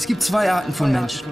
Es gibt zwei Arten von Menschen.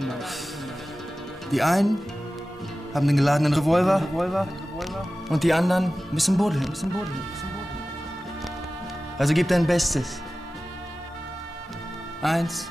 Die einen haben den geladenen Revolver und die anderen müssen buddeln. Also gib dein Bestes. Eins,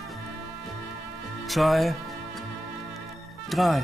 zwei, drei.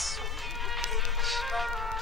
abraço. Um beijo.